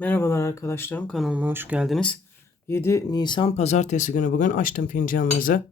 Merhabalar arkadaşlarım kanalıma hoş geldiniz. 7 Nisan pazartesi günü bugün açtım fincanınızı.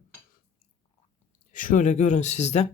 Şöyle görün sizde.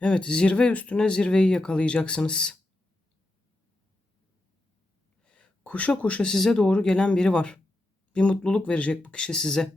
Evet zirve üstüne zirveyi yakalayacaksınız. Koşa koşa size doğru gelen biri var. Bir mutluluk verecek bu kişi size.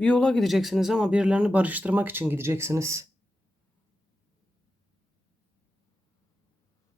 Bir yola gideceksiniz ama birilerini barıştırmak için gideceksiniz.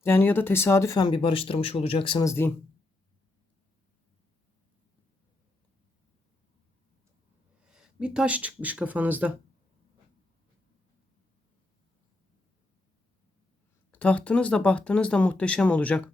Yani ya da tesadüfen bir barıştırmış olacaksınız diyeyim. Bir taş çıkmış kafanızda. Tahtınız da bahtınız da muhteşem olacak.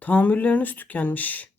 Tahammülleriniz tükenmiş.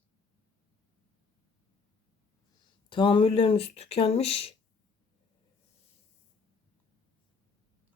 Tahammülleriniz tükenmiş.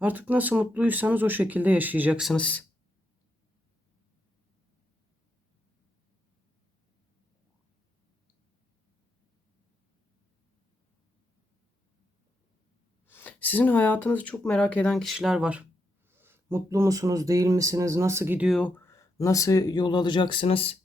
Artık nasıl mutluysanız o şekilde yaşayacaksınız. Sizin hayatınızı çok merak eden kişiler var. Mutlu musunuz, değil misiniz? Nasıl gidiyor? Nasıl yol alacaksınız?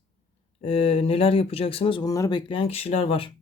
Ee, neler yapacaksınız? Bunları bekleyen kişiler var.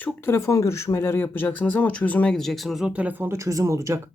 Çok telefon görüşmeleri yapacaksınız ama çözüme gideceksiniz. O telefonda çözüm olacak.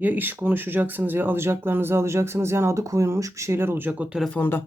Ya iş konuşacaksınız ya alacaklarınızı alacaksınız. Yani adı koyulmuş bir şeyler olacak o telefonda.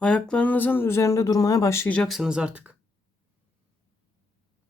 Ayaklarınızın üzerinde durmaya başlayacaksınız artık.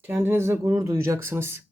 Kendinizle gurur duyacaksınız.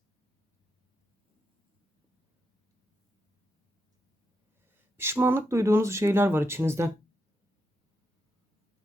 Pişmanlık duyduğunuz şeyler var içinizden.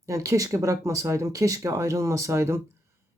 Yani keşke bırakmasaydım, keşke ayrılmasaydım.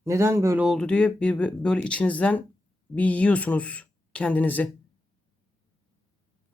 Neden böyle oldu diye bir böyle içinizden bir yiyorsunuz kendinizi.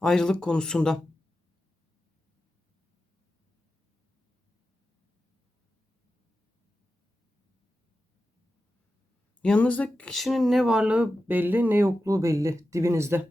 Ayrılık konusunda. Yanınızdaki kişinin ne varlığı belli, ne yokluğu belli dibinizde.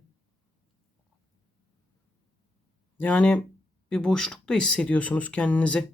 Yani bir boşlukta hissediyorsunuz kendinizi.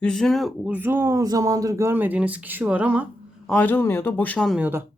Yüzünü uzun zamandır görmediğiniz kişi var ama ayrılmıyor da boşanmıyor da.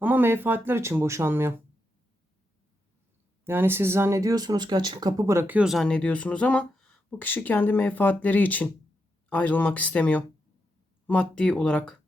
Ama menfaatler için boşanmıyor. Yani siz zannediyorsunuz ki açık kapı bırakıyor zannediyorsunuz ama bu kişi kendi menfaatleri için ayrılmak istemiyor. Maddi olarak.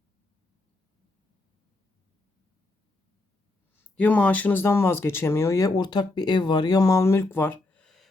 Ya maaşınızdan vazgeçemiyor ya ortak bir ev var ya mal mülk var.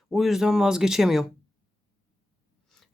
O yüzden vazgeçemiyor.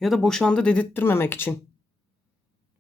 Ya da boşandı dedirttirmemek için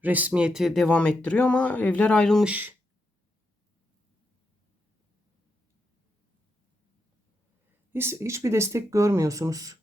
resmiyeti devam ettiriyor ama evler ayrılmış. Hiç, hiçbir destek görmüyorsunuz.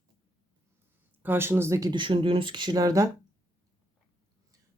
Karşınızdaki düşündüğünüz kişilerden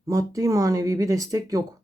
maddi manevi bir destek yok.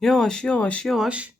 Yavaş yavaş yavaş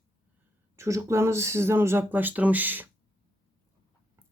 çocuklarınızı sizden uzaklaştırmış.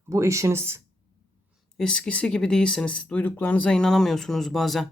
Bu eşiniz. Eskisi gibi değilsiniz. Duyduklarınıza inanamıyorsunuz bazen.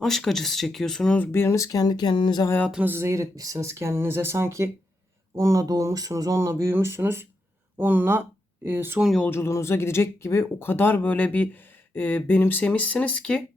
Aşk acısı çekiyorsunuz. Biriniz kendi kendinize hayatınızı zehir etmişsiniz kendinize. Sanki onunla doğmuşsunuz, onunla büyümüşsünüz. Onunla e, son yolculuğunuza gidecek gibi o kadar böyle bir e, benimsemişsiniz ki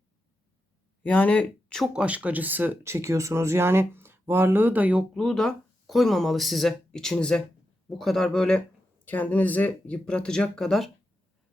yani çok aşk acısı çekiyorsunuz. Yani varlığı da yokluğu da koymamalı size, içinize. Bu kadar böyle kendinizi yıpratacak kadar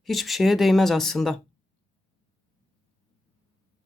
hiçbir şeye değmez aslında.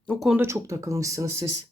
O konuda çok takılmışsınız siz.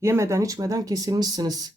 Yemeden içmeden kesilmişsiniz.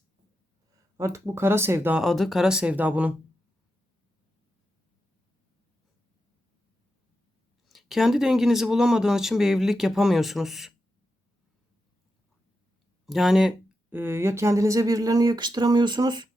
Artık bu kara sevda adı kara sevda bunun. Kendi denginizi bulamadığınız için bir evlilik yapamıyorsunuz. Yani e, ya kendinize birilerini yakıştıramıyorsunuz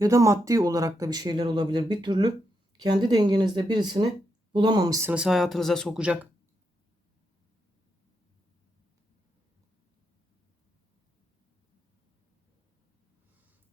ya da maddi olarak da bir şeyler olabilir. Bir türlü kendi dengenizde birisini bulamamışsınız hayatınıza sokacak.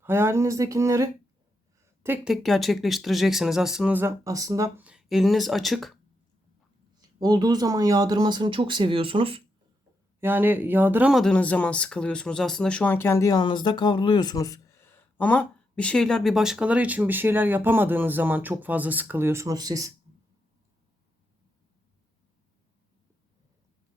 Hayalinizdekileri tek tek gerçekleştireceksiniz. Aslında aslında eliniz açık olduğu zaman yağdırmasını çok seviyorsunuz. Yani yağdıramadığınız zaman sıkılıyorsunuz. Aslında şu an kendi yağınızda kavruluyorsunuz. Ama bir şeyler bir başkaları için bir şeyler yapamadığınız zaman çok fazla sıkılıyorsunuz siz.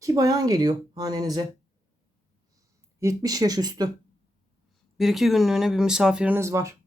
İki bayan geliyor hanenize. 70 yaş üstü. Bir iki günlüğüne bir misafiriniz var.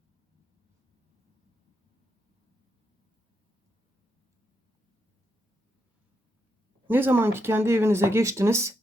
Ne zaman ki kendi evinize geçtiniz,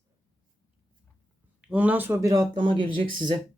ondan sonra bir rahatlama gelecek size.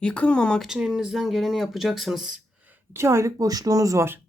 Yıkılmamak için elinizden geleni yapacaksınız. İki aylık boşluğunuz var.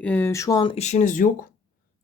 Ee, şu an işiniz yok.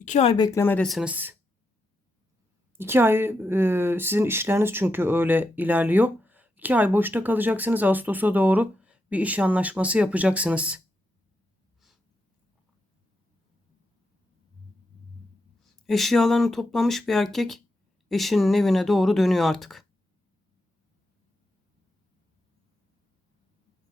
İki ay beklemedesiniz. İki ay e, sizin işleriniz çünkü öyle ilerliyor. İki ay boşta kalacaksınız. Ağustos'a doğru bir iş anlaşması yapacaksınız. Eşyalarını toplamış bir erkek eşinin evine doğru dönüyor artık.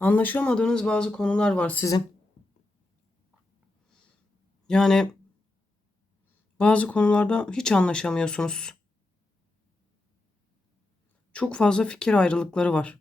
Anlaşamadığınız bazı konular var sizin. Yani bazı konularda hiç anlaşamıyorsunuz. Çok fazla fikir ayrılıkları var.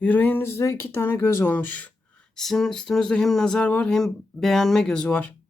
Yüreğinizde iki tane göz olmuş. Sizin üstünüzde hem nazar var hem beğenme gözü var.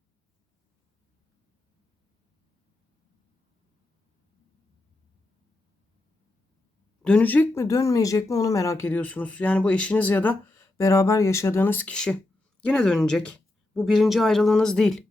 Dönecek mi dönmeyecek mi onu merak ediyorsunuz. Yani bu eşiniz ya da beraber yaşadığınız kişi. Yine dönecek. Bu birinci ayrılığınız değil.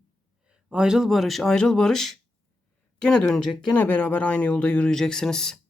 Ayrıl barış, ayrıl barış. Gene dönecek. Gene beraber aynı yolda yürüyeceksiniz.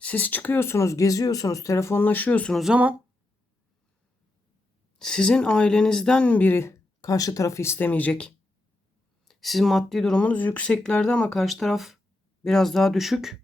Siz çıkıyorsunuz, geziyorsunuz, telefonlaşıyorsunuz ama sizin ailenizden biri karşı tarafı istemeyecek. Sizin maddi durumunuz yükseklerde ama karşı taraf biraz daha düşük.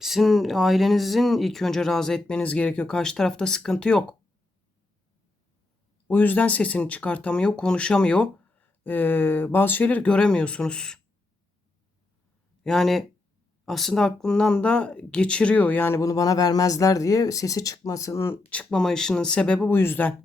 Sizin ailenizin ilk önce razı etmeniz gerekiyor. Karşı tarafta sıkıntı yok. O yüzden sesini çıkartamıyor, konuşamıyor. Ee, bazı şeyleri göremiyorsunuz. Yani aslında aklından da geçiriyor. Yani bunu bana vermezler diye sesi çıkmasının çıkmamayışının sebebi bu yüzden.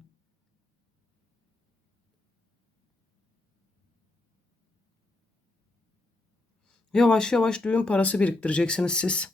Yavaş yavaş düğün parası biriktireceksiniz siz.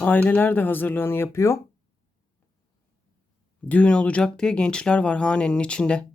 Aileler de hazırlığını yapıyor. Düğün olacak diye gençler var hanenin içinde.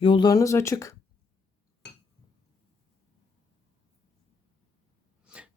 Yollarınız açık.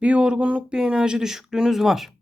Bir yorgunluk, bir enerji düşüklüğünüz var.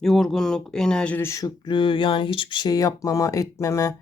Yorgunluk, enerji düşüklüğü, yani hiçbir şey yapmama, etmeme.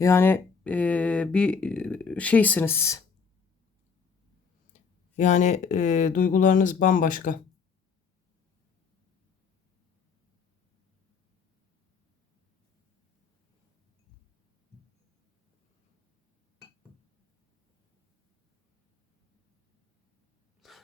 Yani e, bir şeysiniz. Yani e, duygularınız bambaşka.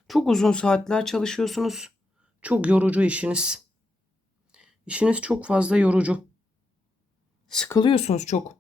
Çok uzun saatler çalışıyorsunuz. Çok yorucu işiniz. İşiniz çok fazla yorucu. Sıkılıyorsunuz çok.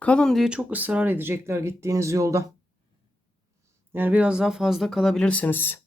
Kalın diye çok ısrar edecekler gittiğiniz yolda. Yani biraz daha fazla kalabilirsiniz.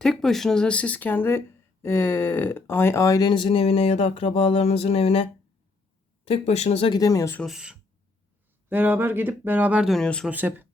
Tek başınıza siz kendi e, ailenizin evine ya da akrabalarınızın evine tek başınıza gidemiyorsunuz. Beraber gidip beraber dönüyorsunuz hep.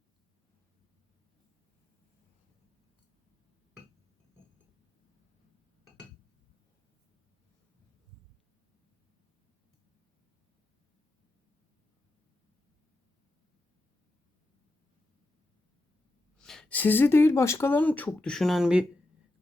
Sizi değil başkalarını çok düşünen bir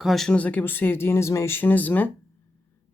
karşınızdaki bu sevdiğiniz mi eşiniz mi?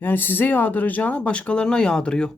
Yani size yağdıracağına başkalarına yağdırıyor.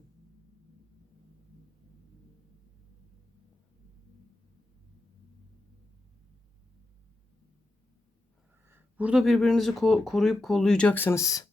Burada birbirinizi ko- koruyup kollayacaksınız.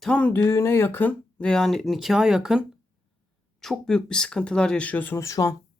Tam düğüne yakın ve yani nikaha yakın çok büyük bir sıkıntılar yaşıyorsunuz şu an.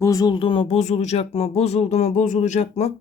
Bozuldu mu, bozulacak mı, bozuldu mu, bozulacak mı?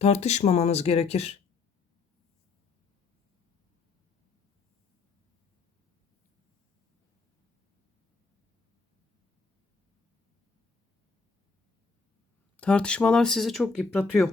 Tartışmamanız gerekir. Tartışmalar sizi çok yıpratıyor.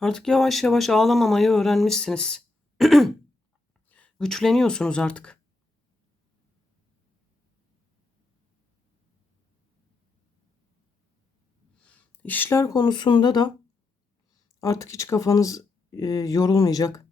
Artık yavaş yavaş ağlamamayı öğrenmişsiniz. Güçleniyorsunuz artık. İşler konusunda da artık hiç kafanız e, yorulmayacak.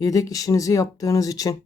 Yedek işinizi yaptığınız için.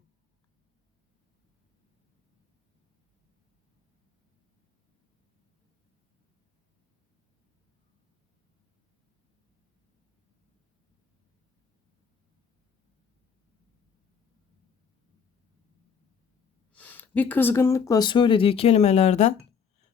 Bir kızgınlıkla söylediği kelimelerden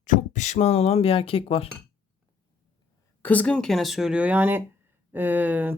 çok pişman olan bir erkek var. Kızgınkene söylüyor. Yani e,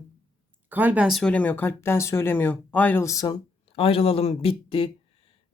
kalben söylemiyor, kalpten söylemiyor. Ayrılsın, ayrılalım, bitti,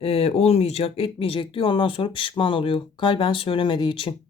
e, olmayacak, etmeyecek diyor. Ondan sonra pişman oluyor. Kalben söylemediği için.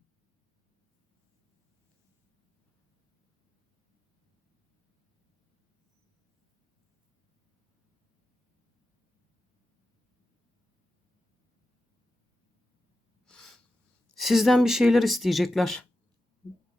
Sizden bir şeyler isteyecekler.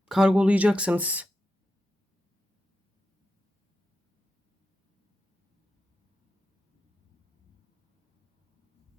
Kargolayacaksınız.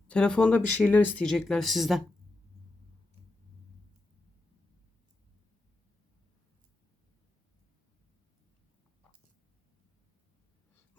Telefonda bir şeyler isteyecekler sizden.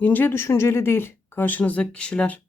İnce düşünceli değil karşınızdaki kişiler.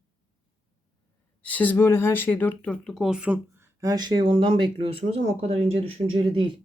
Siz böyle her şey dört dörtlük olsun, her şeyi ondan bekliyorsunuz ama o kadar ince düşünceli değil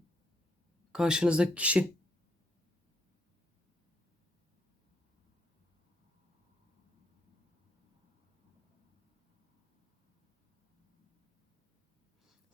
karşınızdaki kişi.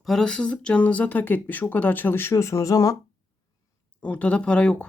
Parasızlık canınıza tak etmiş. O kadar çalışıyorsunuz ama ortada para yok.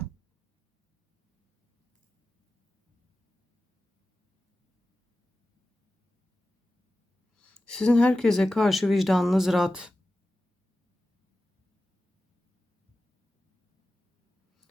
Sizin herkese karşı vicdanınız rahat.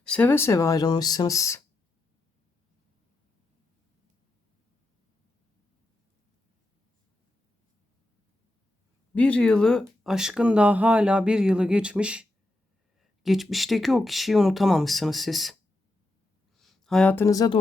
Seve seve ayrılmışsınız. Bir yılı aşkın daha hala bir yılı geçmiş. Geçmişteki o kişiyi unutamamışsınız siz. Hayatınıza da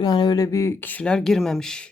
yani öyle bir kişiler girmemiş.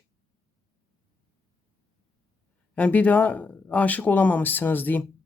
Yani bir daha aşık olamamışsınız diyeyim.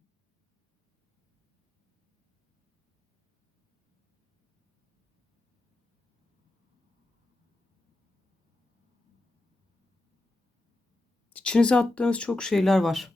İçinize attığınız çok şeyler var.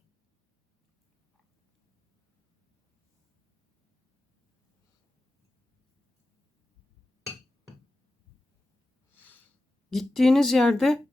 Gittiğiniz yerde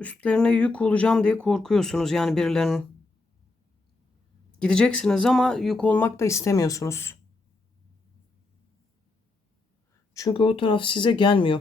üstlerine yük olacağım diye korkuyorsunuz yani birilerinin. Gideceksiniz ama yük olmak da istemiyorsunuz. Çünkü o taraf size gelmiyor.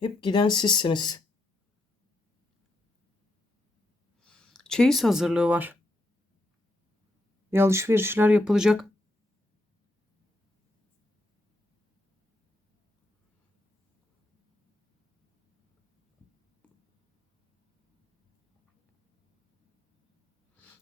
Hep giden sizsiniz. Çeyiz hazırlığı var. Bir alışverişler yapılacak.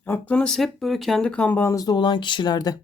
Aklınız hep böyle kendi kan bağınızda olan kişilerde.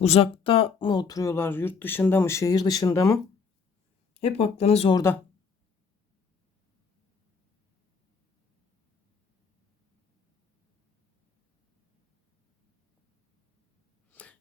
Uzakta mı oturuyorlar, yurt dışında mı, şehir dışında mı? Hep aklınız orada.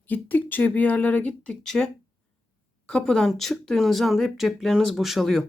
Gittikçe bir yerlere gittikçe kapıdan çıktığınız anda hep cepleriniz boşalıyor.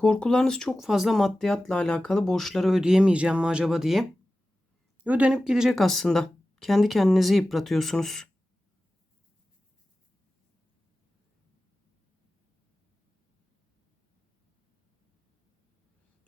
Korkularınız çok fazla maddiyatla alakalı. Borçları ödeyemeyeceğim mi acaba diye. Ödenip gidecek aslında. Kendi kendinizi yıpratıyorsunuz.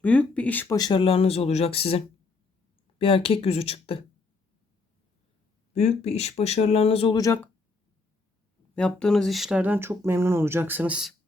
Büyük bir iş başarılarınız olacak sizin. Bir erkek yüzü çıktı. Büyük bir iş başarılarınız olacak. Yaptığınız işlerden çok memnun olacaksınız.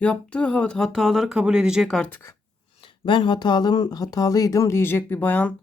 Yaptığı ha- hataları kabul edecek artık. Ben hatalım, hatalıydım diyecek bir bayan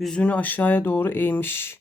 yüzünü aşağıya doğru eğmiş.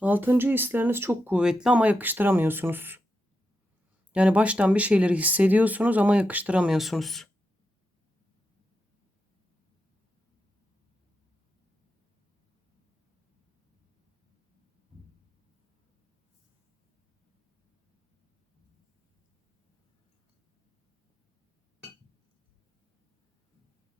Altıncı hisleriniz çok kuvvetli ama yakıştıramıyorsunuz. Yani baştan bir şeyleri hissediyorsunuz ama yakıştıramıyorsunuz.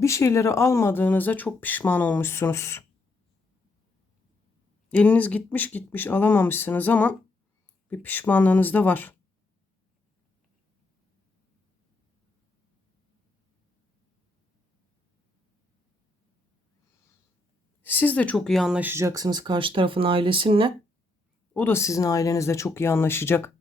Bir şeyleri almadığınıza çok pişman olmuşsunuz. Eliniz gitmiş gitmiş alamamışsınız ama bir pişmanlığınız da var. Siz de çok iyi anlaşacaksınız karşı tarafın ailesinle. O da sizin ailenizle çok iyi anlaşacak.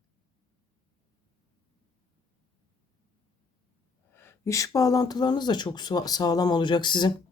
İş bağlantılarınız da çok sa- sağlam olacak sizin.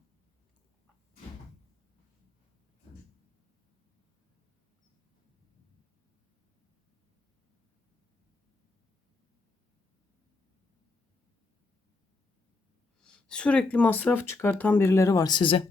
Sürekli masraf çıkartan birileri var size.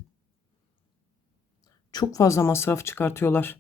Çok fazla masraf çıkartıyorlar.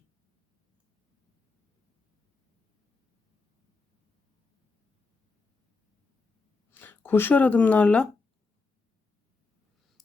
Koşar adımlarla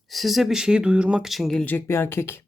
size bir şeyi duyurmak için gelecek bir erkek.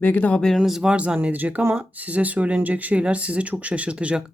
Belki de haberiniz var zannedecek ama size söylenecek şeyler sizi çok şaşırtacak.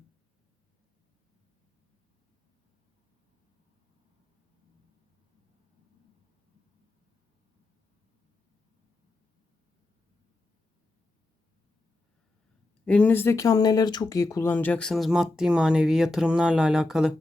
Elinizdeki hamleleri çok iyi kullanacaksınız maddi manevi yatırımlarla alakalı.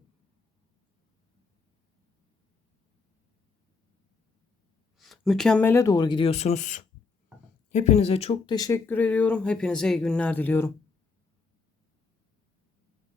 Mükemmele doğru gidiyorsunuz. Hepinize çok teşekkür ediyorum. Hepinize iyi günler diliyorum.